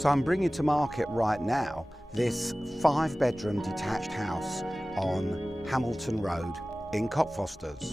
So I'm bringing to market right now this five bedroom detached house on Hamilton Road in Cockfosters.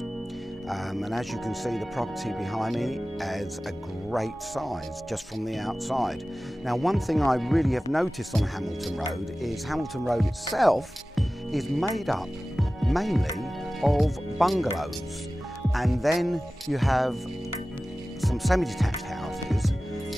Um, and as you can see, the property behind me is a great size just from the outside. Now, one thing I really have noticed on Hamilton Road is Hamilton Road itself is made up mainly of bungalows. And then you have some semi-detached houses.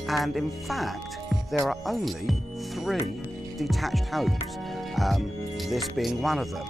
And in fact, there are only three detached homes, um, this being one of them.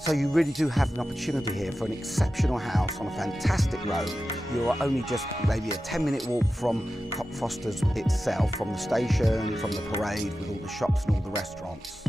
So you really do have an opportunity here for an exceptional house on a fantastic road. You're only just maybe a 10 minute walk from Cockfosters itself, from the station, from the parade with all the shops and all the restaurants.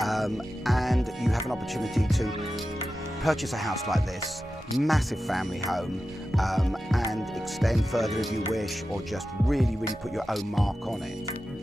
Um, and you have an opportunity to purchase a house like this, massive family home, um, and extend further if you wish, or just really, really put your own mark on it.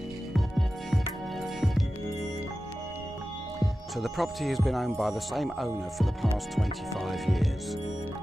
So the property has been owned by the same owner for the past 25 years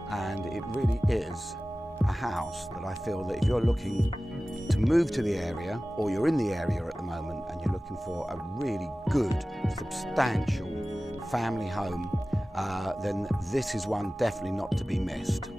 and it really is a house that I feel that if you're looking to move to the area or you're in the area at the moment and you're looking for a really good, substantial family home, uh, then this is one definitely not to be missed.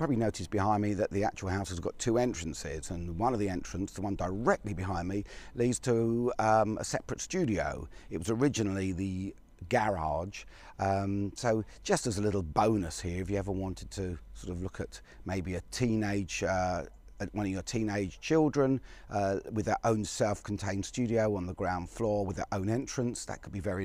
Probably notice behind me that the actual house has got two entrances and one of the entrances, the one directly behind me, leads to um, a separate studio. It was originally the garage. Um, so just as a little bonus here, if you ever wanted to sort of look at maybe a teenage uh, one of your teenage children uh, with their own self-contained studio on the ground floor with their own entrance, that could be very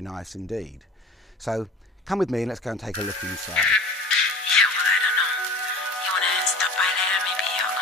nice indeed. So come with me and let's go and take a look inside. So the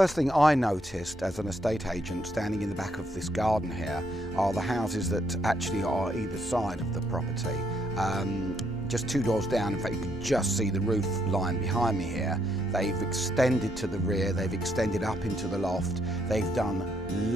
first thing I noticed as an estate agent standing in the back of this garden here are the houses that actually are either side of the property. Um, just two doors down, in fact you can just see the roof line behind me here. They've extended to the rear, they've extended up into the loft, they've done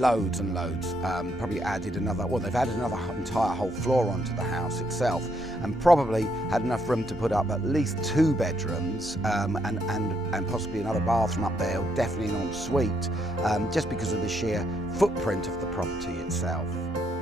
loads and loads, um, probably added another, well they've added another entire whole floor onto the house itself and probably had enough room to put up at least two bedrooms um, and, and, and possibly another bathroom up there, definitely an ensuite, um, just because of the sheer footprint of the property itself.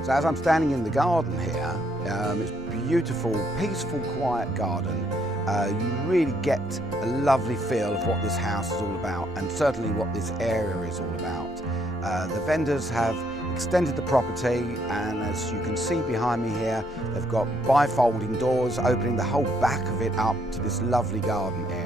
So as I'm standing in the garden here, um, beautiful, peaceful, quiet garden. Uh, you really get a lovely feel of what this house is all about and certainly what this area is all about. Uh, the vendors have extended the property and as you can see behind me here they've got bifolding doors opening the whole back of it up to this lovely garden area.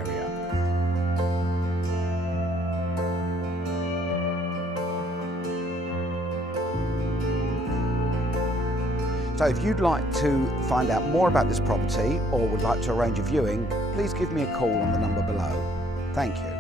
So if you'd like to find out more about this property or would like to arrange a viewing, please give me a call on the number below. Thank you.